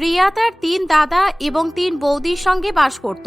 রিয়া তার তিন দাদা এবং তিন বৌদির সঙ্গে বাস করত।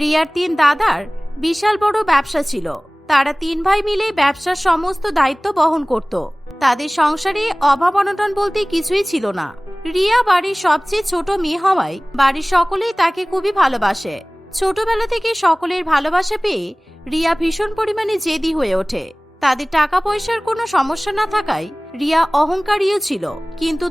রিয়ার তিন দাদার বিশাল বড় ব্যবসা ছিল। তারা তিন ভাই মিলে ব্যবসার সমস্ত দায়িত্ব বহন করত। তাদের সংসারে অভাব অনটন বলতে কিছুই ছিল না। রিয়া বাড়ির সবচেয়ে ছোট মেয়ে হওয়ায় বাড়ির সকলেই তাকে খুবই ভালোবাসে। ছোটবেলা থেকে সকলের ভালোবাসা পেয়ে রিয়া ভীষণ পরিমাণে জেদি হয়ে ওঠে। তাদের টাকা পয়সার কোনো সমস্যা না থাকায় রিয়া অহংকারীও ছিল। কিন্তু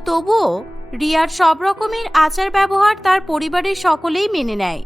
তবুও রিয়ার সব রকমের আচার ব্যবহার তার পরিবারের সকলেই মেনে নেয়।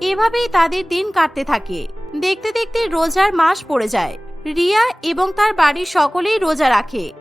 এভাবেই তাদের দিন কাটতে থাকে। দেখতে দেখতে রোজার মাস পড়ে যায়। রিয়া এবং তার বাড়ির সকলেই রোজা রাখে।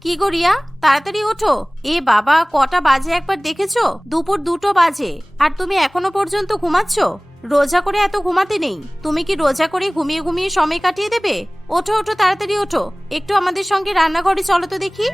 কি গো রিয়া, তাড়াতাড়ি ওঠো। এ বাবা, কটা বাজে একবার দেখেছ? দুপুর দুটো বাজে। আর তুমি এখনও পর্যন্ত ঘুমাচ্ছ? রোজা করে এত ঘুমাতে নেই। তুমি কি রোজা করে ঘুমিয়ে ঘুমিয়ে সময় কাটিয়ে দেবে? ওঠো ওঠো, তাড়াতাড়ি ওঠো। একটু আমাদের সঙ্গে রান্নাঘরে চলো তো দেখি।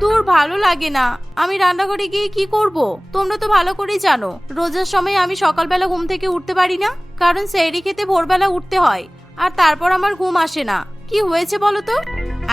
দূর ভালো লাগে না। আমি রান্নাঘরে গিয়ে কি করব? তোমরা তো ভালো করেই জানো। রোজার সময় আমি সকালবেলা ঘুম থেকে উঠতে পারি না, কারণ সেরি খেতে ভোরবেলা উঠতে হয়, আর তারপর আমার ঘুম আসে না। কি হয়েছে বলো তো?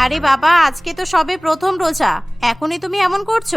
আরে বাবা, আজকে তো সবে প্রথম রোজা। এখনই তুমি এমন করছ?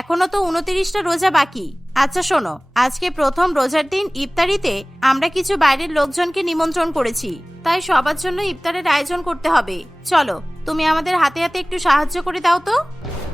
এখনও তো উনতিরিশটা রোজা বাকি। আচ্ছা শোনো, আজকে প্রথম রোজার দিন ইফতারিতে আমরা কিছু বাইরের লোকজনকে নিমন্ত্রণ করেছি। তাই সবার জন্য ইফতারের আয়োজন করতে হবে। চলো তুমি আমাদের হাতে হাতে একটু সাহায্য করে দাও তো।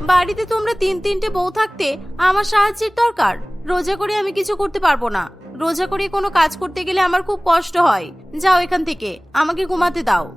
বাড়িতে তোমরা তিন তিনটে বউ থাকতে আমার সাহায্যের দরকার। রোজা করে আমি কিছু করতে পারব না। রোজা করে কোনো কাজ করতে গেলে আমার খুব কষ্ট হয়। যাও এখান থেকে, আমাকে ঘুমাতে দাও।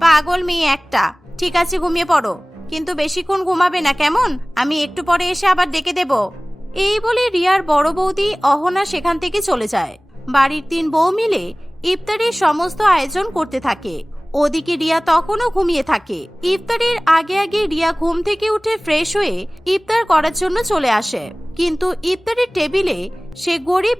পাগল মেয়ে একটা। ঠিক আছে, ঘুমিয়ে পড়ো। কিন্তু বেশিক্ষণ ঘুমাবে না, কেমন? আমি একটু পরে এসে আবার ডেকে দেব। এই বলে রিয়ার বড় বৌদি অহনা সেখান থেকে চলে যায়। বাড়ির তিন বউ মিলে ইফতারের সমস্ত আয়োজন করতে থাকে। ওদিকে রিয়া তখনও ঘুমিয়ে থাকে। ইফতারের আগে আগে রিয়া ঘুম থেকে উঠে ফ্রেশ হয়ে ইফতার করার জন্য চলে আসে। কিন্তু ইফতারের টেবিলে সে গরিব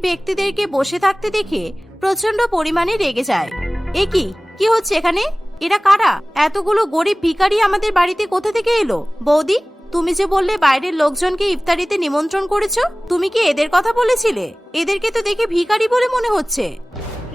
ব্যক্তিদেরকে বসে থাকতে দেখে প্রচণ্ড পরিমাণে রেগে যায়। এ কি? কি হচ্ছে এখানে? এরা কারা? এতগুলো গরিব ভিখারি আমাদের বাড়িতে কোথা থেকে এলো? বৌদি, তুমি যে বললে বাইরের লোকজনকে ইফতারিতে নিমন্ত্রণ করেছ, তুমি কি এদের কথা বলেছিলে? এদেরকে তো দেখে ভিখারি বলে মনে হচ্ছে।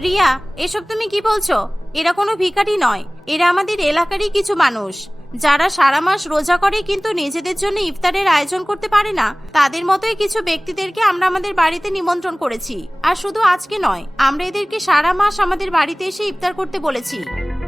রিয়া, এসব তুমি কি বলছো? এরা কোনো ভিখারি নয়। এরা আমাদের এলাকারই কিছু মানুষ। যারা সারা মাস রোজা করে কিন্তু নিজেদের জন্য ইফতারের আয়োজন করতে পারে না। তাদের মতোই কিছু ব্যক্তিদেরকে আমরা আমাদের বাড়িতে নিমন্ত্রণ করেছি। আর শুধু আজকে নয়, আমরা এদেরকে সারা মাস আমাদের বাড়িতে এসে ইফতার করতে বলেছি।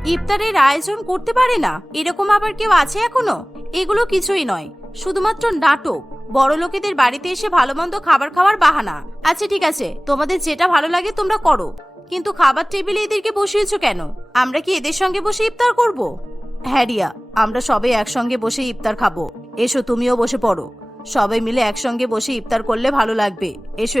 ইফতারের আয়োজন করতে পারে না? এরকম আবার কেউ আছে এখনও? এগুলো কিছুই নয়। শুধুমাত্র নাটক। বড় লোকেদের বাড়িতে এসে ভালো মন্দ খাবার খাওয়ার বাহানা। আচ্ছা ঠিক আছে। তোমাদের যেটা ভালো লাগে তোমরা করো। কিন্তু খাবার টেবিলে এদেরকে বসিয়েছো কেন? আমরা কি এদের সঙ্গে বসে ইফতার করব? হ্যাঁ রিয়া, আমরা সবাই একসঙ্গে বসে ইফতার খাব। এসো, তুমিও বসে পড়ো। সবাই মিলে একসঙ্গে বসে ইফতার করলে ভালো লাগবে। এসো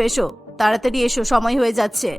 এসো, তাড়াতাড়ি এসো, সময় হয়ে যাচ্ছে।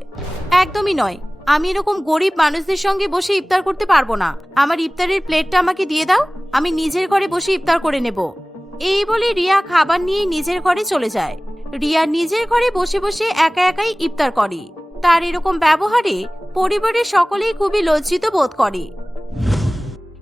একদমই নয়। আমি এরকম গরিব মানুষদের সঙ্গে বসে ইফতার করতে পারব না। আমার ইফতারের প্লেটটা আমাকে দিয়ে দাও, আমি নিজের ঘরে বসে ইফতার করে নেব। এই বলে রিয়া খাবার নিয়ে নিজের ঘরে চলে যায়। রিয়া নিজের ঘরে বসে বসে একা একাই ইফতার করে। তার এরকম ব্যবহারে পরিবারের সকলেই খুবই লজ্জিত বোধ করে।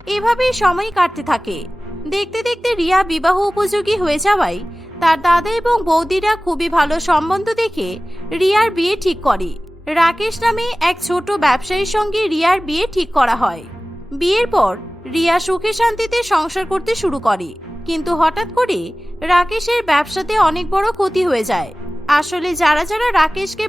এভাবেই সময় কাটতে থাকে। দেখতে দেখতে রিয়া বিবাহ উপযোগী হয়ে যাওয়ায় তার দাদা এবং বৌদিরা খুবই ভালো সম্বন্ধ দেখে রিয়ার বিয়ে ঠিক করে। রাকেশ নামে এক ছোট ব্যবসায়ীর সঙ্গে রিয়ার বিয়ে ঠিক করা হয়। বিয়ের পর রিয়া সুখে শান্তিতে সংসার করতে শুরু করে। কিন্তু হঠাৎ করে রাকেশের ব্যবসাতে অনেক বড় ক্ষতি হয়ে যায়। আসলে যারা যারা রাকেশকে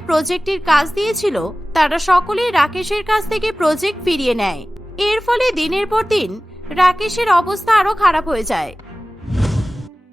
প্রজেক্টের কাজ দিয়েছিল, তারা সকলেই রাকেশের কাছ থেকে প্রজেক্ট ফিরিয়ে নেয়। এর ফলে দিনের পর দিন রাকেশের অবস্থা আরও খারাপ হয়ে যায়।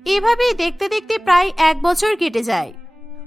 এভাবেই দেখতে দেখতে প্রায় এক বছর কেটে যায়।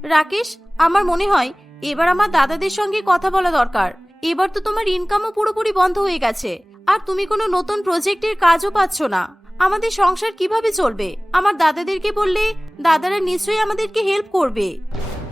রাকেশ, আমার মনে হয় এবার আমার দাদাদের সঙ্গে কথা বলা দরকার। এবার তো তোমার ইনকামও পুরোপুরি বন্ধ হয়ে গেছে। আর তুমি কোনো নতুন প্রজেক্টের কাজও পাচ্ছ না। আমাদের সংসার কীভাবে চলবে? আমার দাদাদেরকে বললে দাদারা নিশ্চয়ই আমাদেরকে হেল্প করবে।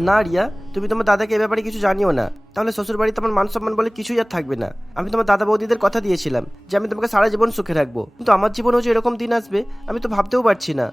না রিয়া তুমি তোমার দাদাকে এ ব্যাপারে কিছু জানিও না। তাহলে শ্বশুর বাড়িতে আমার মান সম্মান বলে কিছুই আর থাকবে না। আমি তোমার দাদা বৌদিদের কথা দিয়েছিলাম যে আমি তোমাকে সারা জীবন সুখে রাখব। কিন্তু আমার জীবনেও যে এরকম দিন আসবে আমি তো ভাবতেও পারছি না।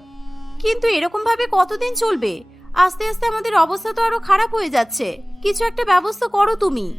কিন্তু এরকম ভাবে কতদিন চলবে? আস্তে আস্তে আমাদের অবস্থা তো আরও খারাপ হয়ে যাচ্ছে। কিছু একটা ব্যবস্থা করো তুমি।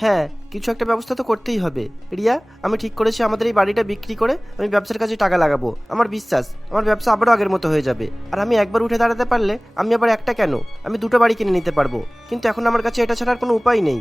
হ্যাঁ কিছু একটা ব্যবস্থা তো করতেই হবে। রিয়া, আমি ঠিক করেছি আমাদের এই বাড়িটা বিক্রি করে আমি ব্যবসার কাছে টাকা লাগাবো। আমার বিশ্বাস, আমার ব্যবসা আবারও আগের মতো হয়ে যাবে। আর আমি একবার উঠে দাঁড়াতে পারলে আমি আবার একটা কেন? আমি দুটো বাড়ি কিনে নিতে পারব। কিন্তু এখন আমার কাছে এটা ছাড়ার কোনো উপায় নেই।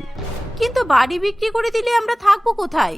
কিন্তু বাড়ি বিক্রি করে দিলে আমরা থাকব কোথায়?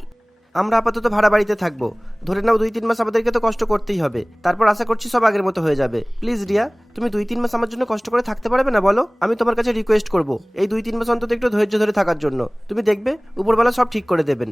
আমরা আপাতত ভাড়া বাড়িতে থাকব। ধরে নাও দুই তিন মাস আমাদেরকে তো কষ্ট করতেই হবে। তারপর আশা করছি সব আগের মতো হয়ে যাবে। প্লিজ, রিয়া, তুমি দুই তিন মাস আমার জন্য কষ্ট করে থাকতে পারবে না বলো? আমি তোমার কাছে রিকোয়েস্ট করব এই দুই তিন মাস অন্তত একটু ধৈর্য ধরে থাকার জন্য। তুমি দেখবে উপরবেলা সব ঠিক করে দেবেন।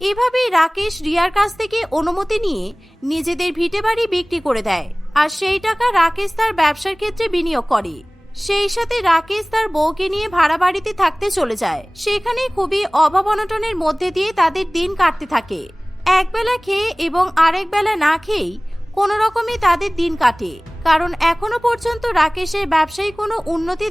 এভাবেই রাকেশ রিয়ার কাছ থেকে অনুমতি নিয়ে নিজেদের ভিটে বাড়ি বিক্রি করে দেয়। আর সেই টাকা রাকেশ তার ব্যবসার ক্ষেত্রে বিনিয়োগ করে। সেই সাথে রাকেশ তার বউকে নিয়ে ভাড়া বাড়িতে থাকতে চলে যায়। সেখানে খুবই অভাব অনটনের মধ্যে দিয়ে তাদের দিন কাটতে থাকে। একবেলা খেয়ে এবং আরেক বেলা না খেয়েই কোনো রকমে তাদের দিন কাটে। কারণ এখনও পর্যন্ত রাকেশের ব্যবসায় কোনো উন্নতি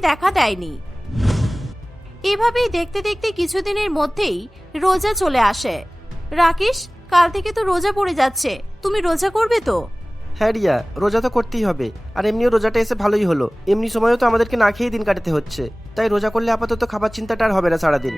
দেখা দেয়নি। এভাবেই দেখতে দেখতে কিছুদিনের মধ্যেই রোজা চলে আসে। রাকেশ, কাল থেকে তো রোজা পড়ে যাচ্ছে। তুমি রোজা করবে তো? হ্যাঁ রিয়া, রোজা তো করতেই হবে। আর এমনিও রোজাটা এসে ভালোই হলো। এমনি সময়ও তো আমাদেরকে না খেয়েই দিন কাটাতে হচ্ছে। তাই রোজা করলে আপাতত খাবার চিন্তাটা আর হবে না সারাদিন।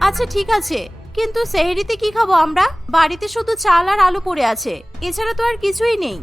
আচ্ছা ঠিক আছে। কিন্তু সেহেরিতে কি খাব আমরা? বাড়িতে শুধু চাল আর আলু পড়ে আছে। এছাড়া তো আর কিছুই নেই।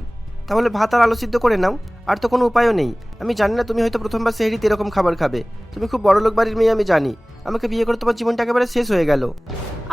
তাহলে ভাত আর আলু সিদ্ধ করে নাও আর তো কোনো উপায়ও নেই। আমি জানি না তুমি হয়তো প্রথমবার সেহরিতে এরকম খাবার খাবে। তুমি খুব বড় লোক বাড়ির মেয়ে আমি জানি। আমাকে বিয়ে করে তোমার জীবনটা একেবারে শেষ হয়ে গেল।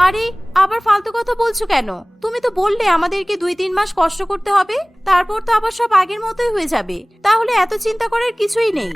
আরে আবার ফালতু কথা বলছো কেন? তুমি তো বললে আমাদেরকে দুই তিন মাস কষ্ট করতে হবে তারপর তো আবার সব আগের মতোই হয়ে যাবে। তাহলে এত চিন্তা করার কিছুই নেই।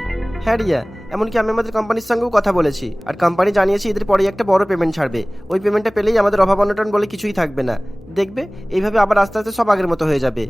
হ্যাঁ রিয়া এমনকি আমি আমাদের কোম্পানির সঙ্গেও কথা বলেছি। আর কোম্পানি জানিয়েছে এদের পরেই একটা বড় পেমেন্ট ছাড়বে। ওই পেমেন্টটা পেলেই আমাদের অভাব অনটন বলে কিছুই থাকবে না। দেখবে এইভাবে আবার আস্তে আস্তে সব আগের মতো হয়ে যাবে।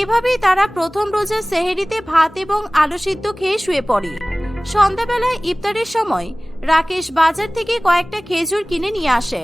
এভাবেই তারা প্রথম রোজার সেহেরিতে ভাত এবং আলু সিদ্ধ খেয়ে শুয়ে পড়ে। সন্ধ্যাবেলায় ইফতারের সময় রাকেশ বাজার থেকে কয়েকটা খেজুর কিনে নিয়ে আসে।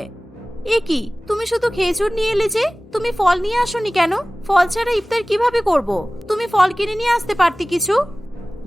এ কি, তুমি শুধু খেজুর নিয়ে এলে যে? তুমি ফল নিয়ে আসোনি কেন? ফল ছাড়া ইফতার কীভাবে করব? তুমি ফল কিনে নিয়ে আসতে পারতি কিছু?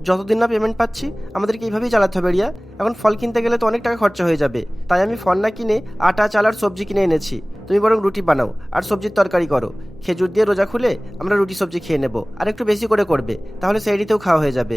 যতদিন না পেমেন্ট পাচ্ছি, আমাদেরকে এইভাবেই চালাতে হবে রিয়া। এখন ফল কিনতে গেলে তো অনেক টাকা খরচা হয়ে যাবে। তাই আমি ফল না কিনে আটা, চাল আর সবজি কিনে এনেছি। তুমি বরং রুটি বানাও, আর সবজির তরকারি করো। খেজুর দিয়ে রোজা খুলে আমরা রুটি, সবজি খেয়ে নেব, আর একটু বেশি করে করবে, তাহলে সেইটিতেও খাওয়া হয়ে যাবে।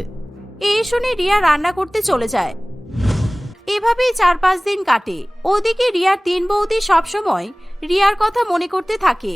এই শুনে রিয়া রান্না করতে চলে যায়। এভাবেই চার পাঁচ দিন কাটে। ওদিকে রিয়ার তিন বৌদি সবসময় রিয়ার কথা মনে করতে থাকে।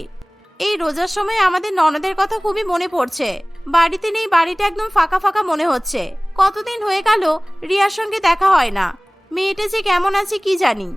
এই রোজার সময় আমাদের ননদের কথা খুবই মনে পড়ছে। বাড়িতে নেই, বাড়িটা একদম ফাঁকা ফাঁকা মনে হচ্ছে। কতদিন হয়ে গেল রিয়ার সঙ্গে দেখা হয় না। মেয়েটা যে কেমন আছে কি জানি।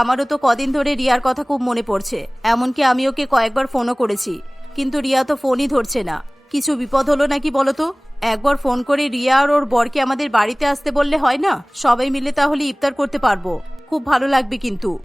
আমারও তো কদিন ধরে রিয়ার কথা খুব মনে পড়ছে। এমনকি আমি ওকে কয়েকবার ফোনও করেছি। কিন্তু রিয়া তো ফোনই ধরছে না। কিছু বিপদ হলো নাকি বলো তো? একবার ফোন করে রিয়া আর ওর বরকে আমাদের বাড়িতে আসতে বললে হয় না? সবাই মিলে তাহলে ইফতার করতে পারব। খুব ভালো লাগবে কিন্তু।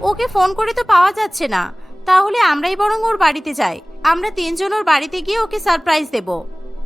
ওকে ফোন করে তো পাওয়া যাচ্ছে না। তাহলে আমরাই বরং ওর বাড়িতে যাই। আমরা তিনজন ওর বাড়িতে গিয়ে ওকে সারপ্রাইজ দেব।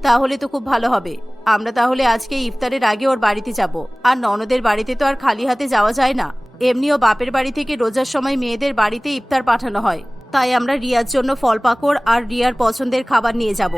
তাহলে তো খুব ভালো হবে। আমরা তাহলে আজকে ইফতারের আগে ওর বাড়িতে যাব। আর ননদের বাড়িতে তো আর খালি হাতে যাওয়া যায় না। এমনিও বাপের বাড়ি থেকে রোজার সময় মেয়েদের বাড়িতে ইফতার পাঠানো হয়। তাই আমরা রিয়ার জন্য ফল পাকড় আর রিয়ার পছন্দের খাবার নিয়ে যাব।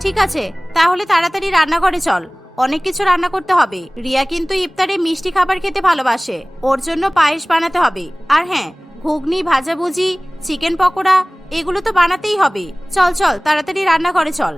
ঠিক আছে, তাহলে তাড়াতাড়ি রান্নাঘরে চল। অনেক কিছু রান্না করতে হবে। রিয়া কিন্তু ইফতারে মিষ্টি খাবার খেতে ভালোবাসে। ওর জন্য পায়েস বানাতে হবে। আর হ্যাঁ ঘুগনি, ভাজাভুজি, চিকেন পকোড়া, এগুলো তো বানাতেই হবে। চল চল, তাড়াতাড়ি রান্নাঘরে চল।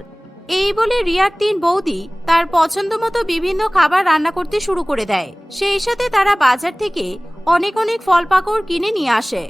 এই বলে রিয়ার তিন বৌদি তার পছন্দ মতো বিভিন্ন খাবার রান্না করতে শুরু করে দেয়। সেই সাথে তারা বাজার থেকে অনেক অনেক ফল পাকড় কিনে নিয়ে আসে।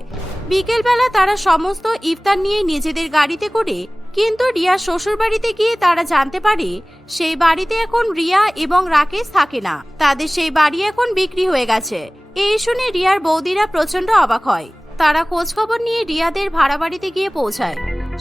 বিকেলবেলা তারা সমস্ত ইফতার নিয়ে নিজেদের গাড়িতে করে কিন্তু রিয়া শ্বশুর বাড়িতে গিয়ে তারা জানতে পারে, সেই বাড়িতে এখন রিয়া এবং রাকেশ থাকে না। তাদের সেই বাড়ি এখন বিক্রি হয়ে গেছে। এই শুনে রিয়ার বৌদিরা প্রচণ্ড অবাক হয়। তারা খোঁজ খবর নিয়ে রিয়াদের ভাড়া বাড়িতে গিয়ে পৌঁছায়।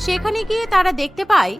সেখানে গিয়ে তারা দেখতে পায়,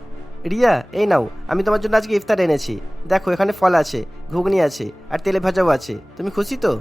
রিয়া, এই নাও, আমি তোমার জন্য আজকে ইফতার এনেছি। দেখো, এখানে ফল আছে, ঘুগনি আছে, আর তেলে ভাজাও আছে। তুমি খুশি তো?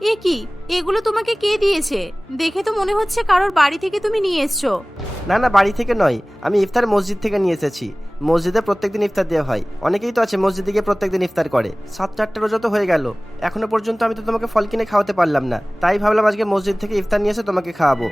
এ কি? এগুলো তোমাকে কে দিয়েছে? দেখে তো মনে হচ্ছে কারোর বাড়ি থেকে তুমি নিয়ে এসছো। না না বাড়ি থেকে নয়। আমি ইফতার মসজিদ থেকে নিয়ে এসেছি। মসজিদে প্রত্যেকদিন ইফতার দেওয়া হয়। অনেকেই তো আছে মসজিদে গিয়ে প্রত্যেকদিন ইফতার করে। সাত চারটে রোজা তো হয়ে গেল। এখনও পর্যন্ত আমি তো তোমাকে ফল কিনে খাওয়াতে পারলাম না। তাই ভাবলাম আজকে মসজিদ থেকে ইফতার নিয়ে এসে তোমাকে খাওয়াবো।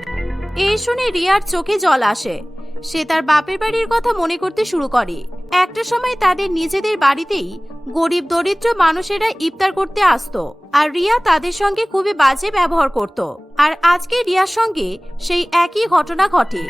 এই শুনে রিয়ার চোখে জল আসে। সে তার বাপের বাড়ির কথা মনে করতে শুরু করে। একটা সময় তাদের নিজেদের বাড়িতেই গরিব দরিদ্র মানুষেরা ইফতার করতে আসতো। আর রিয়া তাদের সঙ্গে খুবই বাজে ব্যবহার করত। আর আজকে রিয়ার সঙ্গে সেই একই ঘটনা ঘটে।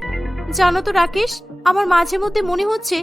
জানো তো রাকেশ, আমার মাঝে মধ্যে মনে হচ্ছে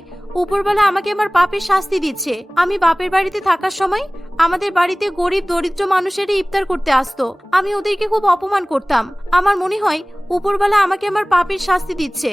উপরবেলা আমাকে আমার পাপের শাস্তি দিচ্ছে। আমি বাপের বাড়িতে থাকার সময় আমাদের বাড়িতে গরিব, দরিদ্র মানুষেরা ইফতার করতে আসতো। আমি ওদেরকে খুব অপমান করতাম। আমার মনে হয় উপরবেলা আমাকে আমার পাপের শাস্তি দিচ্ছে।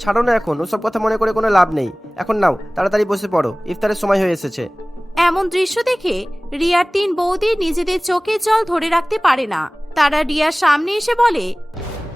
ছাড়ো না এখন, ওসব কথা মনে করে কোনো লাভ নেই। এখন নাও, তাড়াতাড়ি বসে পড়ো, ইফতারের সময় হয়ে এসেছে। এমন দৃশ্য দেখে রিয়ার তিন বৌদি নিজেদের চোখে জল ধরে রাখতে পারে না। তারা রিয়ার সামনে এসে বলে,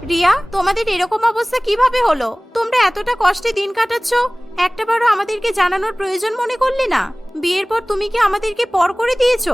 রিয়া, তোমাদের এরকম অবস্থা কীভাবে হলো? তোমরা এতটা কষ্টে দিন কাটাচ্ছ? একটাবারও আমাদেরকে জানানোর প্রয়োজন মনে করলে না? বিয়ের পর তুমি কি আমাদেরকে পর করে দিয়েছ?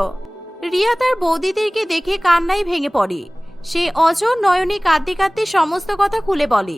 রিয়া তার বৌদিদেরকে দেখে কান্নায় ভেঙে পড়ে। সে অজর নয়নে কাঁদতে কাঁদতে সমস্ত কথা খুলে বলে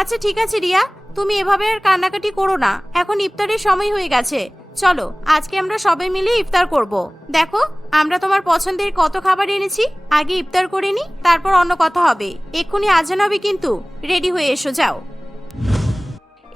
আচ্ছা ঠিক আছে, রিয়া। তুমি এভাবে আর কান্নাকাটি করো না। এখন ইফতারের সময় হয়ে গেছে। চলো, আজকে আমরা সবাই মিলে ইফতার করব। দেখো, আমরা তোমার পছন্দের কত খাবার এনেছি, আগে ইফতার করে নি, তারপর অন্য কথা হবে। এক্ষুনি আজান হবে কিন্তু। রেডি হয়ে এসো, যাও।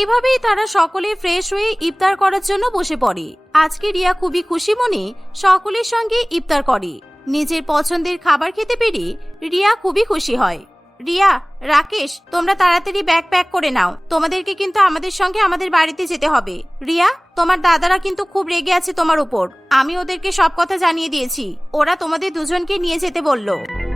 এভাবেই তারা সকলে ফ্রেশ হয়ে ইফতার করার জন্য বসে পড়ে। আজকে রিয়া খুবই খুশি মনে সকলের সঙ্গে ইফতার করে। নিজের পছন্দের খাবার খেতে পেরে রিয়া খুবই খুশি হয়। রিয়া, রাকেশ, তোমরা তাড়াতাড়ি ব্যাগ প্যাক করে নাও। তোমাদেরকে কিন্তু আমাদের সঙ্গে আমাদের বাড়িতে যেতে হবে। রিয়া, তোমার দাদারা কিন্তু খুব রেগে আছে তোমার উপর। আমি ওদেরকে সব কথা জানিয়ে দিয়েছি। ওরা তোমাদের দুজনকে নিয়ে যেতে বলল।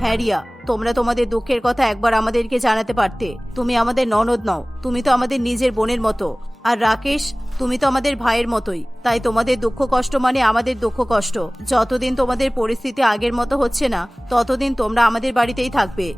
হ্যাঁ রিয়া, তোমরা তোমাদের দুঃখের কথা একবার আমাদেরকে জানাতে পারতে। তুমি আমাদের ননদ নও, তুমি তো আমাদের নিজের বোনের মতো। আর রাকেশ, তুমি তো আমাদের ভাইয়ের মতোই। তাই তোমাদের দুঃখ কষ্ট মানে আমাদের দুঃখ কষ্ট। যতদিন তোমাদের পরিস্থিতি আগের মতো হচ্ছে না, ততদিন তোমরা আমাদের বাড়িতেই থাকবে।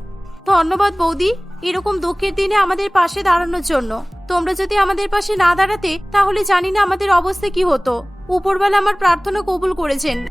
ধন্যবাদ বৌদি। এরকম দুঃখের দিনে আমাদের পাশে দাঁড়ানোর জন্য। তোমরা যদি আমাদের পাশে না দাঁড়াতে, তাহলে জানি না আমাদের অবস্থা কি হতো। উপরবেলা আমার প্রার্থনা কবুল করেছেন।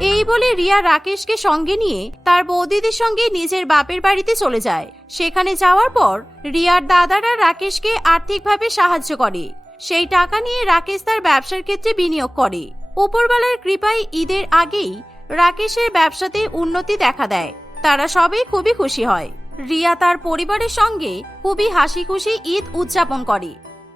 এই বলে রিয়া রাকেশকে সঙ্গে নিয়ে তার বৌদিদের সঙ্গে নিজের বাপের বাড়িতে চলে যায়। সেখানে যাওয়ার পর রিয়ার দাদারা রাকেশকে আর্থিকভাবে সাহায্য করে। সেই টাকা নিয়ে রাকেশ তার ব্যবসার ক্ষেত্রে বিনিয়োগ করে। উপরবেলার কৃপায় ঈদের আগেই রাকেশের ব্যবসাতে উন্নতি দেখা দেয়। তারা সবাই খুবই খুশি হয়। রিয়া তার পরিবারের সঙ্গে খুবই হাসি খুশি ঈদ উদযাপন করে।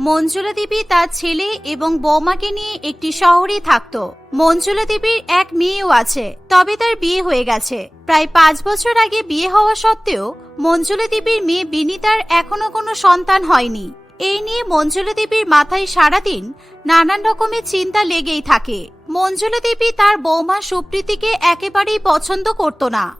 মঞ্জুলা দেবী তার ছেলে এবং বৌমাকে নিয়ে একটি শহরে থাকতো। মঞ্জুলা দেবীর এক মেয়েও আছে, তবে তার বিয়ে হয়ে গেছে। প্রায় পাঁচ বছর আগে বিয়ে হওয়া সত্ত্বেও মঞ্জুলা দেবীর মেয়ে বিনিতার এখনও কোনো সন্তান হয়নি। এই নিয়ে মঞ্জুলা দেবীর মাথায় সারাদিন নানান রকমের চিন্তা লেগেই থাকে। মঞ্জুলা দেবী তার বৌমা সুপ্রীতিকে একেবারেই পছন্দ করত না।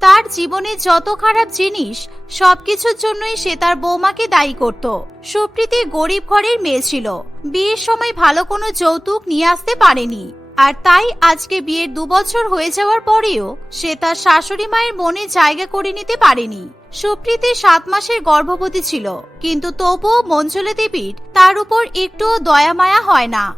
তার জীবনে যত খারাপ জিনিস, সবকিছুর জন্যই সে তার বৌমাকে দায়ী করত। সুপ্রীতি গরিব ঘরের মেয়ে ছিল। বিয়ের সময় ভালো কোনো যৌতুক নিয়ে আসতে পারেনি। আর তাই আজকে বিয়ের দু বছর হয়ে যাওয়ার পরেও সে তার শাশুড়ি মায়ের মনে জায়গা করে নিতে পারেনি। সুপ্রীতি সাত মাসের গর্ভবতী ছিল কিন্তু তবুও মঞ্জুলা দেবীর তার উপর একটুও দয়া মায়া হয় না।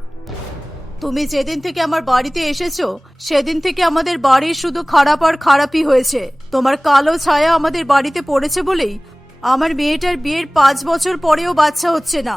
তুমি যেদিন থেকে আমার বাড়িতে এসেছ সেদিন থেকে আমাদের বাড়ির শুধু খারাপ আর খারাপই হয়েছে। তোমার কালো ছায়া আমাদের বাড়িতে পড়েছে বলেই আমার মেয়েটার বিয়ের পাঁচ বছর পরেও বাচ্চা হচ্ছে না।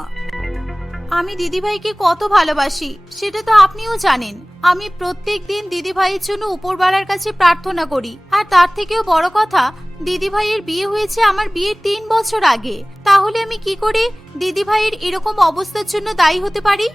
আমি দিদিভাইকে কত ভালোবাসি সেটা তো আপনিও জানেন। আমি প্রত্যেক দিন দিদিভাইয়ের জন্য উপরবালার কাছে প্রার্থনা করি আর তার থেকেও বড় কথা দিদিভাইয়ের বিয়ে হয়েছে আমার বিয়ের তিন বছর আগে। তাহলে আমি কি করে দিদিভাইয়ের এরকম অবস্থার জন্য দায়ী হতে পারি?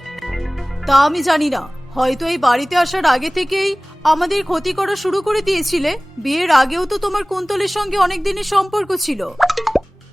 তা আমি জানি না। হয়তো এই বাড়িতে আসার আগে থেকেই আমাদের ক্ষতি করা শুরু করে দিয়েছিলে। বিয়ের আগেও তো তোমার কুন্তলের সঙ্গে অনেক দিনের সম্পর্ক ছিল।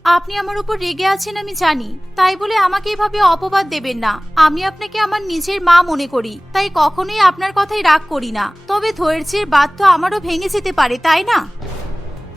আপনি আমার উপর রেগে আছেন আমি জানি। তাই বলে আমাকে এভাবে অপবাদ দেবেন না। আমি আপনাকে আমার নিজের মা মনে করি। তাই কখনোই আপনার কথাই রাগ করি না। তবে ধৈর্যের বাদ তো আমারও ভেঙে যেতে পারে তাই না?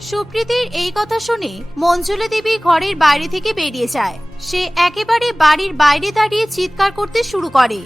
সুপ্রীতির এই কথা শুনে মঞ্জুলা দেবী ঘরের বাইরে থেকে বেরিয়ে যায়। সে একেবারে বাড়ির বাইরে দাঁড়িয়ে চিৎকার করতে শুরু করে।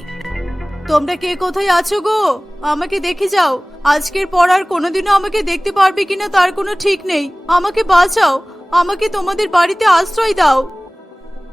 তোমরা কে কোথায় আছো গো? আমাকে দেখে যাও। আজকের পর আর কোনোদিনও আমাকে দেখতে পারবে কিনা তার কোনো ঠিক নেই। আমাকে বাঁচাও। আমাকে তোমাদের বাড়িতে আশ্রয় দাও।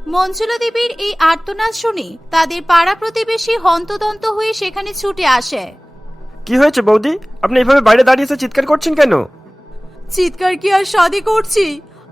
মঞ্জুলা দেবীর এই আর্তনাদ শুনে তাদের পাড়া প্রতিবেশী হন্তদন্ত হয়ে সেখানে ছুটে আসে। কি হয়েছে বৌদি? আপনি এইভাবে বাইরে দাঁড়িয়ে এসে চিৎকার করছেন কেন? চিৎকার কি আর শাদি করছি?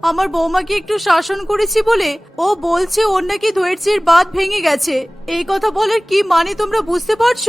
আমার বৌমাকে একটু শাসন করেছি বলে ও বলছে ওর নাকি ধৈর্যের বাদ ভেঙে গেছে। এই কথা বলার কি মানে তোমরা বুঝতে পারছ?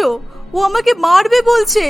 ও আমাকে মারবে বলছে।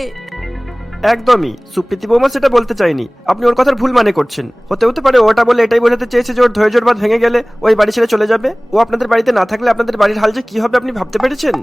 একদমই। সুপ্রীতি বৌমা সেটা বলতে চাইনি। আপনি ওর কথার ভুল মানে করছেন। হতে হতে পারে ওটা বলে এটাই বোঝাতে চেয়েছে যে ওর ধৈর্যর বাদ ভেঙে গেলে ওই বাড়ি ছেড়ে চলে যাবে। ও আপনাদের বাড়িতে না থাকলে আপনাদের বাড়ির হাল যে কি হবে আপনি ভাবতে পেরেছেন?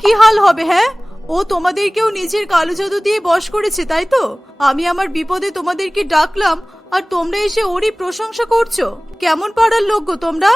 কি হাল হবে হ্যাঁ? ও তোমাদেরকেও নিজের কালো জাদু দিয়ে বশ করেছে তাই তো? আমি আমার বিপদে তোমাদেরকে ডাকলাম আর তোমরা এসে ওরই প্রশংসা করছ। কেমন পাড়ার লোক গো তোমরা?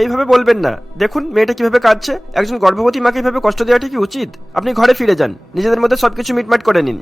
এইভাবে বলবেন না। দেখুন মেয়েটা কীভাবে কাঁদছে একজন গর্ভবতী মাকে এইভাবে কষ্ট দেওয়াটা কি উচিত? আপনি ঘরে ফিরে যান নিজেদের মধ্যে সবকিছু মিটমাট করে নিন।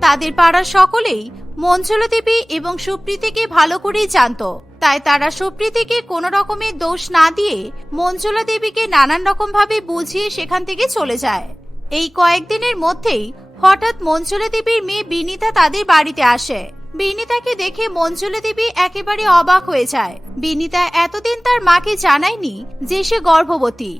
তাদের পাড়ার সকলেই মঞ্জুলা দেবী এবং সুপ্রীতিকে ভালো করেই জানতো। তাই তারা সুপ্রীতিকে কোনো রকমের দোষ না দিয়ে মঞ্জুলা দেবীকে নানান রকম ভাবে বুঝিয়ে সেখান থেকে চলে যায়। এই কয়েকদিনের মধ্যেই হঠাৎ মঞ্জুলা দেবীর মেয়ে বিনিতা তাদের বাড়িতে আসে। বিনিতাকে দেখে মঞ্জুলা দেবী একেবারে অবাক হয়ে যায়। বিনিতা এতদিন তার মাকে জানায়নি যে সে গর্ভবতী,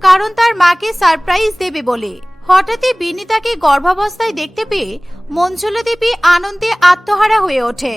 কারণ তার মাকে সারপ্রাইজ দেবে বলে। হঠাৎই বিনিতাকে গর্ভাবস্থায় দেখতে পেয়ে মঞ্জুলা দেবী আনন্দে আত্মহারা হয়ে ওঠে।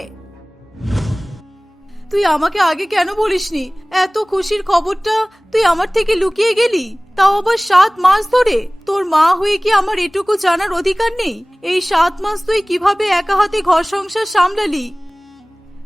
তুই আমাকে আগে কেন বলিসনি? এত খুশির খবরটা তুই আমার থেকে লুকিয়ে গেলি? তাও আবার সাত মাস ধরে? তোর মা হয়ে কি আমার এটুকু জানার অধিকার নেই? এই সাত মাস তুই কীভাবে একা হাতে ঘর সংসার সামলালি?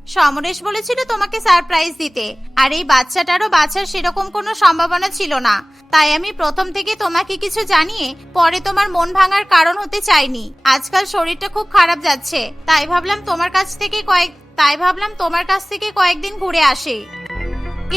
সমরেশ বলেছিল তোমাকে সারপ্রাইজ দিতে। আর এই বাচ্চাটারও বাচ্চার সেরকম কোনো সম্ভাবনা ছিল না। তাই আমি প্রথম থেকে তোমাকে কিছু জানিয়ে পরে তোমার মন ভাঙার কারণ হতে চাইনি। আজকাল শরীরটা খুব খারাপ যাচ্ছে। তাই ভাবলাম তোমার কাছ থেকে কয়েক তাই ভাবলাম তোমার কাছ থেকে কয়েকদিন ঘুরে আসে।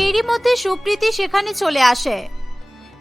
এরই মধ্যে সুপ্রীতি সেখানে চলে আসে।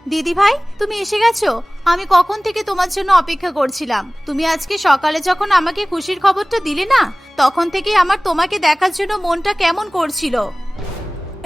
দিদি ভাই, তুমি এসে গেছো? আমি কখন থেকে তোমার জন্য অপেক্ষা করছিলাম? তুমি আজকে সকালে যখন আমাকে খুশির খবরটা দিলে না, তখন থেকে আমার তোমাকে দেখার জন্য মনটা কেমন করছিল।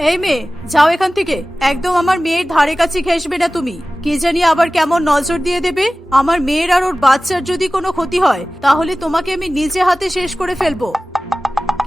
এই মেয়ে, যাও এখান থেকে। একদম আমার মেয়ের ধারে কাছে ঘেসবে না তুমি। কে জানি আবার কেমন নজর দিয়ে দেবে। আমার মেয়ের আর ওর বাচ্চার যদি কোনো ক্ষতি হয়, তাহলে তোমাকে আমি নিজে হাতে শেষ করে ফেলব।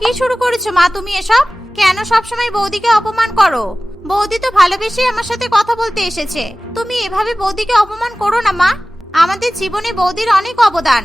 কি শুরু করেছ মা তুমি এসব? কেন সবসময় বৌদিকে অপমান করো? বৌদি তো ভালোবেসে আমার সাথে কথা বলতে এসেছে। তুমি এভাবে বৌদিকে অপমান করো না, মা। আমাদের জীবনে বৌদির অনেক অবদান।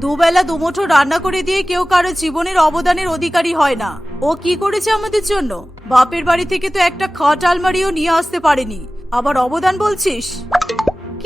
দুবেলা দুমুঠো রান্না করে দিয়ে কেউ কারও জীবনের অবদানের অধিকারী হয় না। ও কি করেছে আমাদের জন্য? বাপের বাড়ি থেকে তো একটা খাট আলমারিও নিয়ে আসতে পারেনি। আবার অবদান বলছিস?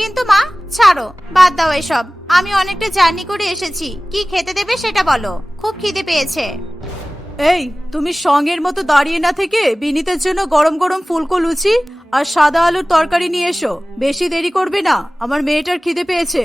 কিন্তু মা ছাড়ো বাদ দাও এসব। আমি অনেকটা জার্নি করে এসেছি। কি খেতে দেবে সেটা বলো। খুব খিদে পেয়েছে। এই তুমি সঙ্গের মতো দাঁড়িয়ে না থেকে বিনীতের জন্য গরম গরম ফুলকো লুচি আর সাদা আলুর তরকারি নিয়ে এসো। বেশি দেরি করবে না আমার মেয়েটার খিদে পেয়েছে।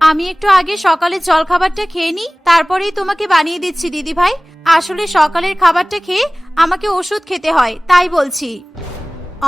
আমি একটু আগে সকালের জল খাবারটা খেয়ে নিই তারপরেই তোমাকে বানিয়ে দিচ্ছি দিদি ভাই আসলে সকালের খাবারটা খেয়ে আমাকে ওষুধ খেতে হয় তাই বলছি।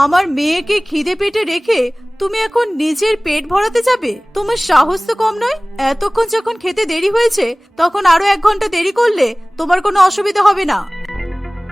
আমার মেয়েকে খিদে পেটে রেখে তুমি এখন নিজের পেট ভরাতে যাবে? তোমার সাহস তো কম নয়। এতক্ষণ যখন খেতে দেরি হয়েছে তখন আরও এক ঘণ্টা দেরি করলে তোমার কোনো অসুবিধা হবে না।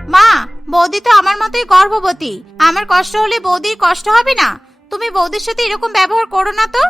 মা বৌদি তো আমার মতোই গর্ভবতী। আমার কষ্ট হলে বৌদির কষ্ট হবে না? তুমি বৌদির সাথে এরকম ব্যবহার করো না তো।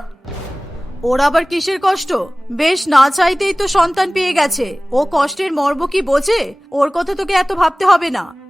ওর আবার কিসের কষ্ট? বেশ না চাইতেই তো সন্তান পেয়ে গেছে। ও কষ্টের মর্ম কি বোঝে? ওর কথা তোকে এত ভাবতে হবে না।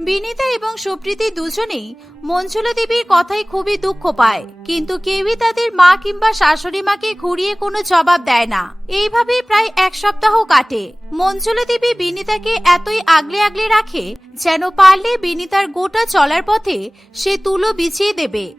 বিনিতা এবং সুপ্রীতি দুজনেই মঞ্জুলা দেবীর কথায় খুবই দুঃখ পায়। কিন্তু কেউই তাদের মা কিংবা শাশুড়ি মাকে ঘুরিয়ে কোনো জবাব দেয় না। এইভাবে প্রায় এক সপ্তাহ কাটে। মঞ্জুলা দেবী বিনিতাকে এতই আগলে আগলে রাখে যেন পারলে বিনিতার গোটা চলার পথে সে তুলো বিছিয়ে দেবে।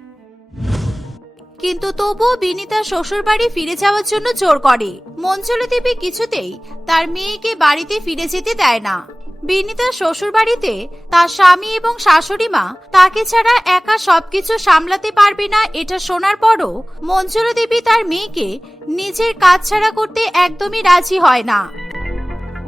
কিন্তু তবুও বিনিতা শ্বশুর বাড়ি ফিরে যাওয়ার জন্য জোর করে। মঞ্জুলা দেবী কিছুতেই তার মেয়েকে বাড়িতে ফিরে যেতে দেয় না। বিনিতা শ্বশুর বাড়িতে তার স্বামী এবং শাশুড়ি মা তাকে ছাড়া একা সবকিছু সামলাতে পারবে না এটা শোনার পরও মঞ্জুলা দেবী তার মেয়েকে নিজের কাজ ছাড়া করতে একদমই রাজি হয় না।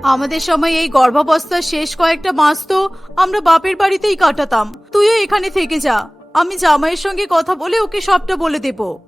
আমাদের সময় এই গর্ভাবস্থার শেষ কয়েকটা মাস তো আমরা বাপের বাড়িতেই কাটাতাম। তুইও এখানে থেকে যা। আমি জামাইয়ের সঙ্গে কথা বলে ওকে সবটা বলে দেব।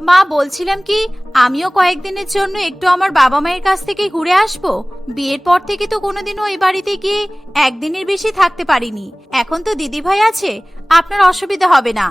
মা, বলছিলাম কি আমিও কয়েকদিনের জন্য একটু আমার বাবা মায়ের কাছ থেকে ঘুরে আসব। বিয়ের পর থেকে তো কোনোদিনও ওই বাড়িতে গিয়ে একদিনের বেশি থাকতে পারিনি। এখন তো দিদিভাই আছে, আপনার অসুবিধা হবে না।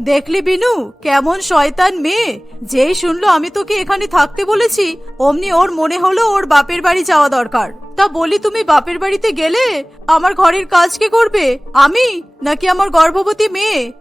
দেখলি বিনু, কেমন শয়তান মেয়ে। যেই শুনলো আমি তোকে এখানে থাকতে বলেছি, অমনি ওর মনে হলো ওর বাপের বাড়ি যাওয়া দরকার। তা বলি, তুমি বাপের বাড়িতে গেলে আমার ঘরের কাজ কে করবে? আমি? নাকি আমার গর্ভবতী মেয়ে?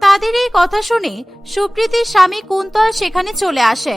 তাদের এই কথা শুনে সুপ্রীতির স্বামী কুন্তল সেখানে চলে আসে।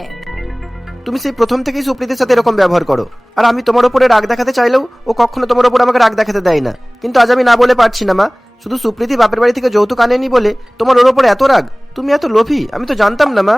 তুমি সেই প্রথম থেকেই সুপ্রীতির সাথে এরকম ব্যবহার করো। আর আমি তোমার উপরে রাগ দেখাতে চাইলেও ও কখনো তোমার উপর আমাকে রাগ দেখাতে দেয় না। কিন্তু আজ আমি না বলে পারছি না মা। শুধু সুপ্রীতি বাপের বাড়ি থেকে যৌতুক আনেনি বলে তোমার ওর ওপর এত রাগ? তুমি এত লোভী আমি তো জানতাম না মা।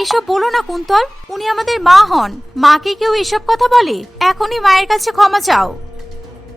এইসব বলো না কুন্তল। উনি আমাদের মা হন। মাকে কেউ এসব কথা বলে? এখনই মায়ের কাছে ক্ষমা চাও।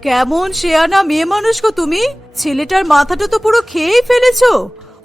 কেমন শেয়ানা মেয়ে মানুষ গো তুমি? ছেলেটার মাথাটা তো পুরো খেয়েই ফেলেছো।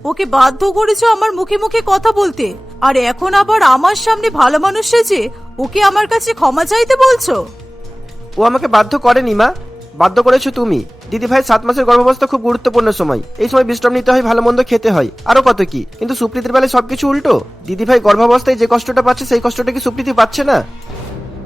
ওকে বাধ্য করেছ আমার মুখে মুখে কথা বলতে। আর এখন আবার আমার সামনে ভালো মানুষ সেজে ওকে আমার কাছে ক্ষমা চাইতে বলছো? ও আমাকে বাধ্য করেনি মা। বাধ্য করেছ তুমি। দিদি ভাই সাত মাসের গর্ভাবস্থা খুব গুরুত্বপূর্ণ সময়। এই সময় বিশ্রাম নিতে হয় ভালো মন্দ খেতে হয়। আরও কত কি? কিন্তু সুপ্রীতির বেলায় সবকিছু উল্টো। দিদি ভাই গর্ভাবস্থায় যে কষ্টটা পাচ্ছে সেই কষ্টটা কি সুপ্রীতি পাচ্ছে না?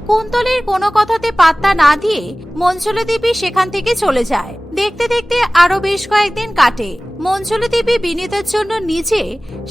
কুন্তলের কোনো কথাতে পাত্তা না দিয়ে মঞ্জুলা দেবী সেখান থেকে চলে যায়। দেখতে দেখতে আরও বেশ কয়েকদিন কাটে। মঞ্জুলা দেবী বিনীতার জন্য নিজে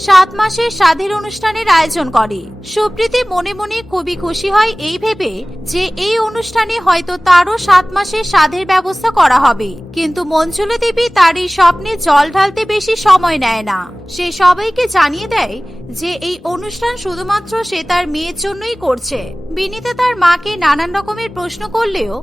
সাত মাসের স্বাধীর অনুষ্ঠানের আয়োজন করে। সুপ্রীতি মনে মনে খুবই খুশি হয় এই ভেবে যে এই অনুষ্ঠানে হয়তো তারও সাত মাসের স্বাধের ব্যবস্থা করা হবে। কিন্তু মঞ্জুলা দেবী তার এই স্বপ্নে জল ঢালতে বেশি সময় নেয় না। সে সবাইকে জানিয়ে দেয় যে এই অনুষ্ঠান শুধুমাত্র সে তার মেয়ের জন্যই করছে। বিনীতা তার মাকে নানান রকমের প্রশ্ন করলেও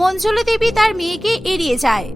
মঞ্জুলা দেবী তার মেয়েকে এড়িয়ে যায়।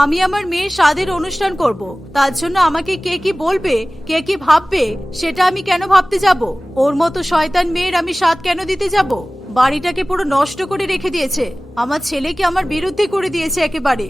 আমি আমার মেয়ের স্বাদের অনুষ্ঠান করব। তার জন্য আমাকে কে কি বলবে কে কি ভাববে সেটা আমি কেন ভাবতে যাব? ওর মতো শয়তান মেয়ের আমি স্বাদ কেন দিতে যাব? বাড়িটাকে পুরো নষ্ট করে রেখে দিয়েছে। আমার ছেলেকে আমার বিরুদ্ধে করে দিয়েছে একেবারে।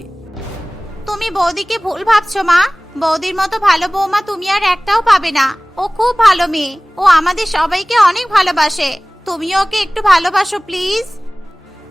তুমি বৌদিকে ভুল ভাবছ মা। বৌদির মতো ভালো বৌমা তুমি আর একটাও পাবে না। ও খুব ভালো মেয়ে। ও আমাদের সবাইকে অনেক ভালোবাসে। তুমিও ওকে একটু ভালোবাসো প্লিজ।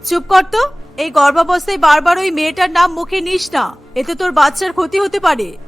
চুপ কর তো। এই গর্ভাবস্থায় বারবার ওই মেয়েটার নাম মুখে নিস না। এতে তোর বাচ্চার ক্ষতি হতে পারে।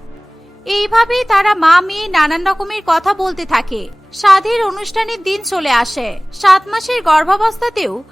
এইভাবেই তারা মা মেয়ে নানান রকমের কথা বলতে থাকে। সাধের অনুষ্ঠানের দিন চলে আসে। সাত মাসের গর্ভাবস্থাতেও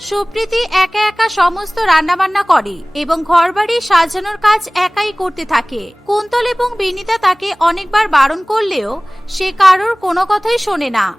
সুপ্রীতি একা একা সমস্ত রান্নাবান্না করে এবং ঘরবাড়ি সাজানোর কাজ একাই করতে থাকে। কুন্তল এবং বিনিতা তাকে অনেকবার বারণ করলেও সে কারোর কোনো কথাই শোনে না।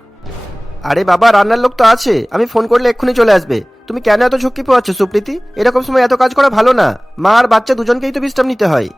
আরে বাবা রান্নার লোক তো আছে। আমি ফোন করলে এক্ষুনি চলে আসবে। তুমি কেন এত ঝুঁকি পোয়াচ্ছ সুপ্রীতি? এরকম সময় এত কাজ করা ভালো না। মা আর বাচ্চা দুজনকেই তো বিশ্রাম নিতে হয়।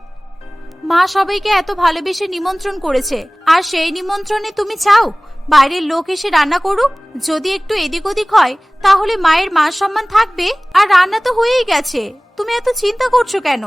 মা সবাইকে এত ভালোবেসে নিমন্ত্রণ করেছে। আর সেই নিমন্ত্রণে তুমি চাও? বাইরের লোক এসে রান্না করুক? যদি একটু এদিক ওদিক হয় তাহলে মায়ের মান সম্মান থাকবে? আর রান্না তো হয়েই গেছে। তুমি এত চিন্তা করছ কেন?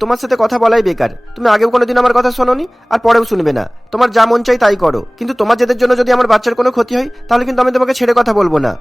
তোমার সাথে কথা বলাই বেকার। তুমি আগেও কোনোদিন আমার কথা শোনোনি আর পরেও শুনবে না। তোমার যা মন চাই তাই করো। কিন্তু তোমার জেদের জন্য যদি আমার বাচ্চার কোনো ক্ষতি হয় তাহলে কিন্তু আমি তোমাকে ছেড়ে কথা বলব না।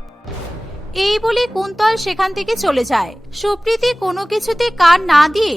এই বলে কুন্তল সেখান থেকে চলে যায়। সুপ্রীতি কোনো কিছুতে কান না দিয়ে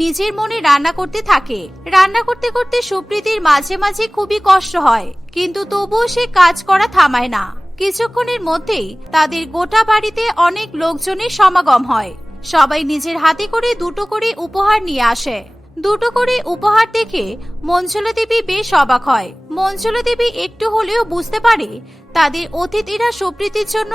নিজের মনে রান্না করতে থাকে। রান্না করতে করতে সুপ্রীতির মাঝে মাঝে খুবই কষ্ট হয়, কিন্তু তবুও সে কাজ করা থামায় না। কিছুক্ষণের মধ্যেই তাদের গোটা বাড়িতে অনেক লোকজনের সমাগম হয়। সবাই নিজের হাতে করে দুটো করে উপহার নিয়ে আসে। দুটো করে উপহার দেখে মঞ্জুলা দেবী বেশ অবাক হয়। মঞ্জুলা দেবী একটু হলেও বুঝতে পারে তাদের অতিথিরা সুপ্রীতির জন্য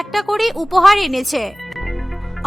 একটা করে উপহার এনেছে।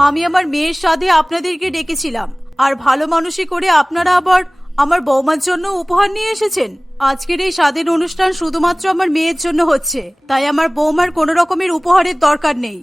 আমি আমার মেয়ের সাথে আপনাদেরকে ডেকেছিলাম, আর ভালো মানুষই করে আপনারা আবার আমার বৌমার জন্য উপহার নিয়ে এসেছেন। আজকের এই স্বাদের অনুষ্ঠান শুধুমাত্র আমার মেয়ের জন্য হচ্ছে, তাই আমার বৌমার কোনো রকমের উপহারের দরকার নেই।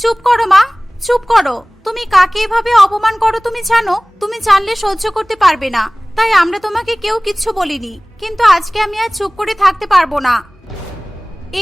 চুপ করো মা, চুপ করো। তুমি কাকে এভাবে অপমান করো তুমি জানো? তুমি জানলে সহ্য করতে পারবে না। তাই আমরা তোমাকে কেউ কিচ্ছু বলিনি, কিন্তু আজকে আমি আর চুপ করে থাকতে পারব না।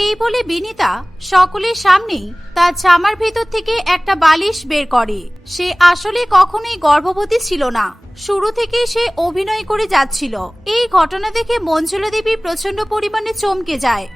এই বলে বিনিতা সকলের সামনেই তার জামার ভেতর থেকে একটা বালিশ বের করে। সে আসলে কখনোই গর্ভবতী ছিল না। শুরু থেকে সে অভিনয় করে যাচ্ছিল। এই ঘটনা দেখে মঞ্জুলা দেবী প্রচণ্ড পরিমাণে চমকে যায়।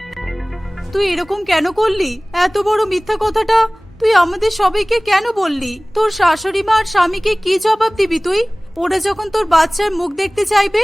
তুই এরকম কেন করলি? এত বড় মিথ্যা কথাটা? তুই আমাদের সবাইকে কেন বললি? তোর শাশুড়ি মা আর স্বামীকে কি জবাব দিবি তুই? ওরা যখন তোর বাচ্চার মুখ দেখতে চাইবে?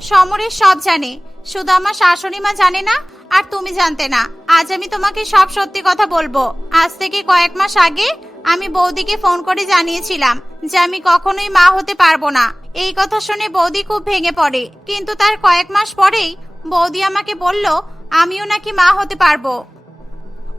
সমরের সব জানে। শুধু আমার শাশুড়ি মা জানে না আর তুমি জানতে না। আজ আমি তোমাকে সব সত্যি কথা বলব। আজ থেকে কয়েক মাস আগে আমি বৌদিকে ফোন করে জানিয়েছিলাম যে আমি কখনোই মা হতে পারব না। এই কথা শুনে বৌদি খুব ভেঙে পড়ে। কিন্তু তার কয়েক মাস পরেই বৌদি আমাকে বলল আমিও নাকি মা হতে পারব।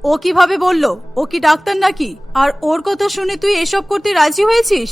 ও কীভাবে বলল? ও কি ডাক্তার নাকি? আর ওর কথা শুনে তুই এসব করতে রাজি হয়েছিস?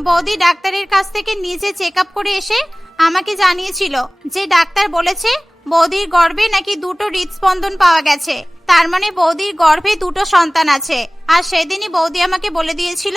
বৌদি ডাক্তারের কাছ থেকে নিজে চেক আপ করে এসে আমাকে জানিয়েছিল যে ডাক্তার বলেছে বৌদির গর্ভে নাকি দুটো হৃদস্পন্দন পাওয়া গেছে। তার মানে বৌদির গর্ভে দুটো সন্তান আছে। আর সেদিনই বৌদি আমাকে বলে দিয়েছিল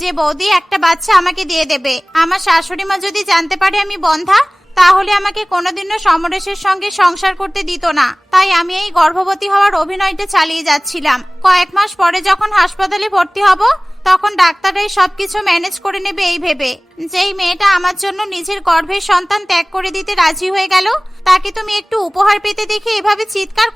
যে, বৌদি, একটা বাচ্চা আমাকে দিয়ে দেবে। আমার শাশুড়ি মা যদি জানতে পারে আমি বন্ধা, তাহলে আমাকে কোনোদিনও সমরেশের সঙ্গে সংসার করতে দিত না। তাই আমি এই গর্ভবতী হওয়ার অভিনয়টা চালিয়ে যাচ্ছিলাম। কয়েক মাস পরে যখন হাসপাতালে ভর্তি হব তখন ডাক্তাররাই সবকিছু ম্যানেজ করে নেবে এই ভেবে। যেই মেয়েটা আমার জন্য নিজের গর্ভের সন্তান ত্যাগ করে দিতে রাজি হয়ে গেল, তাকে তুমি একটু উপহার পেতে দেখে এভাবে চিৎকার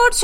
করছ?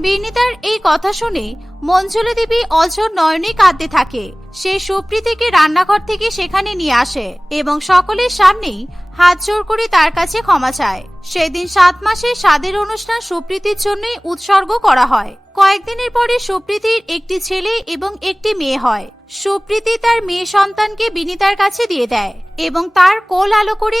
বিনিতার এই কথা শুনে মঞ্জুলা দেবী অঝর নয়নে কাঁদতে থাকে। সে সুপ্রীতিকে রান্নাঘর থেকে সেখানে নিয়ে আসে এবং সকলের সামনেই হাত জোর করে তার কাছে ক্ষমা চায়। সেদিন সাত মাসের স্বাদের অনুষ্ঠান সুপ্রীতির জন্যই উৎসর্গ করা হয়। কয়েকদিনের পরে সুপ্রীতির একটি ছেলে এবং একটি মেয়ে হয়। সুপ্রীতি তার মেয়ে সন্তানকে বিনিতার কাছে দিয়ে দেয় এবং তার কোল আলো করে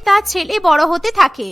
তার ছেলে বড় হতে থাকে।